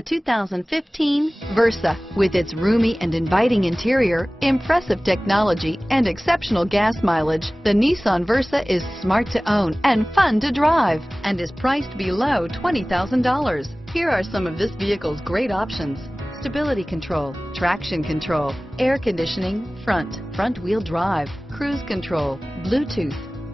The 2015 Versa. With its roomy and inviting interior, impressive technology, and exceptional gas mileage, the Nissan Versa is smart to own and fun to drive and is priced below $20,000. Here are some of this vehicle's great options. Stability control, traction control, air conditioning, front, front wheel drive, cruise control, Bluetooth,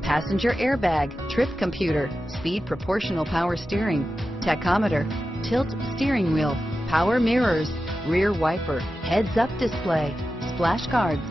passenger airbag, trip computer, speed proportional power steering, tachometer, tilt steering wheel, power mirrors, rear wiper, heads-up display, splash guards,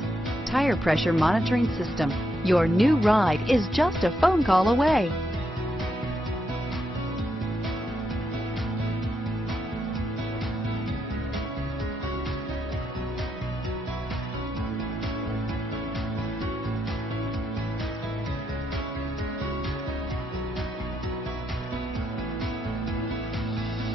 tire pressure monitoring system. Your new ride is just a phone call away.